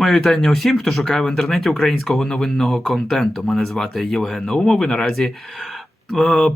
Моє вітання усім, хто шукає в інтернеті українського новинного контенту. Мене звати Євген Наумов і наразі е,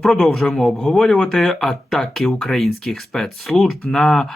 продовжуємо обговорювати атаки українських спецслужб на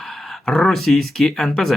російські НПЗ.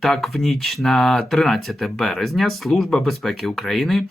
Так, в ніч на 13 березня Служба безпеки України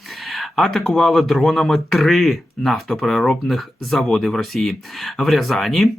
атакувала дронами три нафтопереробних заводи в Росії в Рязані, е,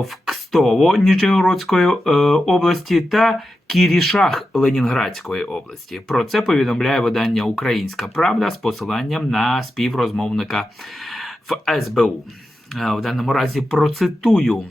в Кстово Нижегородської е, області та Кірішах Ленінградської області. Про це повідомляє видання Українська Правда з посиланням на співрозмовника в СБУ. Е, В даному разі процитую.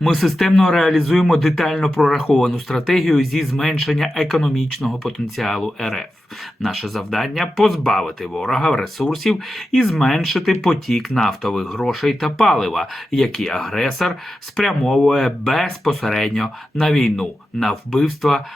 Ми системно реалізуємо детально прораховану стратегію зі зменшення економічного потенціалу РФ. Наше завдання позбавити ворога ресурсів і зменшити потік нафтових грошей та палива, які агресор спрямовує безпосередньо на війну, на вбивства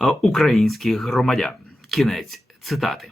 е, українських громадян. Кінець цитати.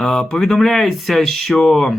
Е, Повідомляється, що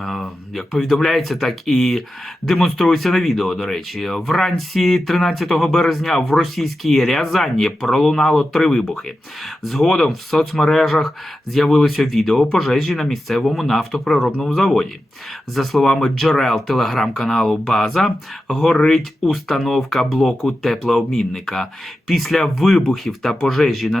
як повідомляється, так і демонструється на відео. До речі, вранці 13 березня в російській Рязані пролунало три вибухи. Згодом в соцмережах з'явилося відео пожежі на місцевому нафтопереробному заводі. За словами джерел телеграм-каналу База, горить установка блоку теплообмінника. Після вибухів та пожежі на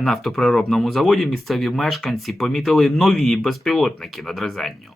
нафтопереробному заводі місцеві мешканці помітили нові безпілотники над Рязанню.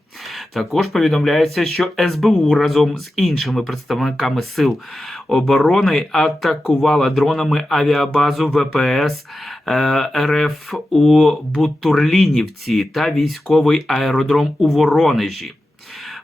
Також повідомляється, що СБУ разом з іншими представниками сил оборони атакувала дронами авіабазу ВПС е, РФ у Бутурлінівці та військовий аеродром у Воронежі.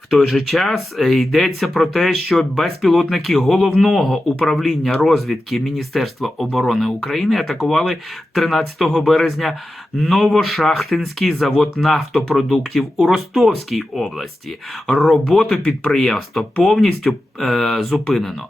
В той же час е, йдеться про те, що безпілотники головного управління розвідки Міністерства оборони України атакували 13 березня Новошахтинський завод нафтопродуктів у Ростовській області. Роботу підприємства повністю е, зупинено.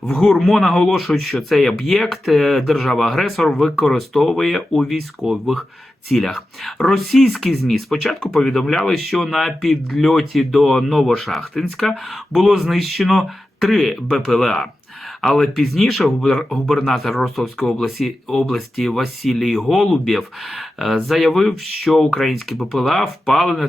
В ГУРМО наголошують, що цей об'єкт е, держава-агресор використовує у військових цілях. Російські ЗМІ спочатку повідомляли, що на підльоті до Новошахтинська було знищено три БПЛА. Але пізніше губер- губернатор Ростовської області, області Василій Голубєв е, заявив, що українські БПЛА впали на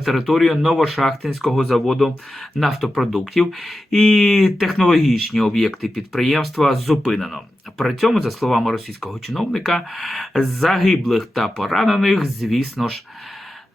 територію Новошахтинського заводу нафтопродуктів і технологічні об'єкти підприємства зупинено. При цьому, за словами російського чиновника, загиблих та поранених, звісно ж,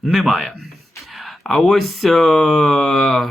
немає. А ось е,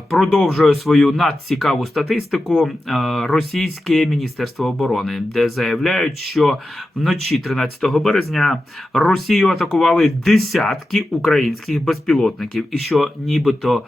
продовжує свою надцікаву статистику е, російське міністерство оборони, де заявляють, що вночі 13 березня Росію атакували десятки українських безпілотників, і що нібито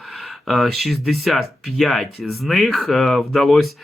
е, 65 з них е, вдалося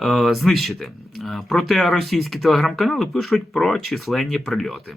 е, знищити. Е, Проте російські телеграм-канали пишуть про численні прильоти.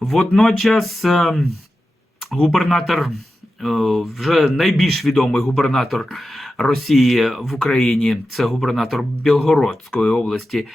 Водночас. е, Губернатор, вже найбільш відомий губернатор Росії в Україні, це губернатор Білгородської області.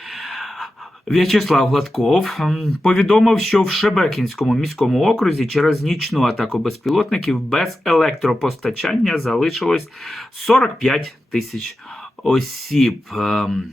В'ячеслав Гладков повідомив, що в Шебекінському міському окрузі через нічну атаку безпілотників без електропостачання залишилось 45 тисяч осіб. Ем,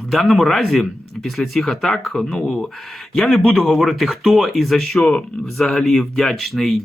в даному разі, після цих атак, ну я не буду говорити, хто і за що взагалі вдячний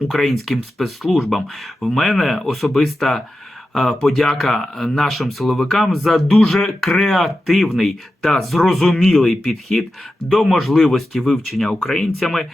українським спецслужбам. В мене особиста е, подяка нашим силовикам за дуже креативний та зрозумілий підхід до можливості вивчення українцями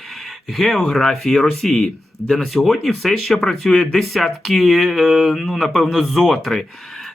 географії Росії, де на сьогодні все ще працює десятки, е, ну напевно, зотри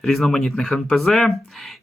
різноманітних НПЗ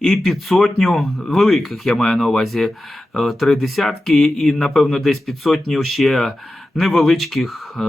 і під сотню великих, я маю на увазі е, три десятки, і напевно десь під сотню ще невеличких, е,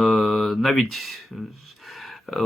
навіть е,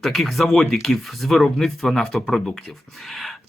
таких заводиків з виробництва нафтопродуктів.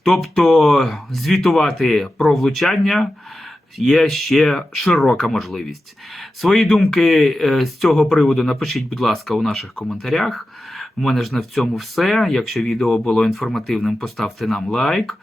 Тобто звітувати про влучання. Є ще широка можливість. Свої думки е, з цього приводу напишіть, будь ласка, у наших коментарях. У мене ж на цьому все. Якщо відео було інформативним, поставте нам лайк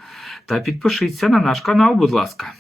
та підпишіться на наш канал, будь ласка.